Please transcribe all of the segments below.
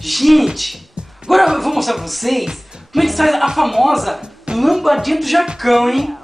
Gente, agora eu vou mostrar pra vocês como é que sai a famosa lambadinha do jacão, hein?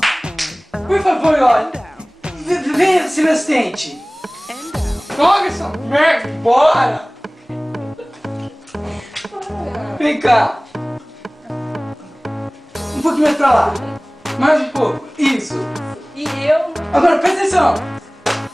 Por favor, olha. Vem, Celestente. Olha essa merda, bora! Vem cá. Um pouquinho mais pra lá. Mais um pouco. Isso. E eu Agora presta atenção.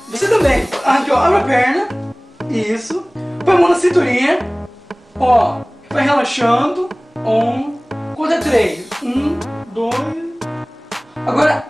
Você também. Aqui, ó. Abre a perna. Isso. Põe a mão na cinturinha. Ó. Vai relaxando. Um. Conta três. Um, dois. Agora.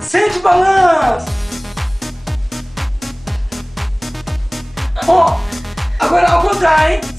Sente o balanço. Ó. Agora ao contrário, hein?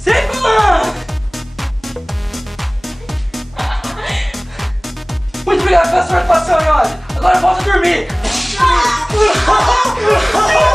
Muito obrigado pela sua participação, e olha. Agora volta a dormir.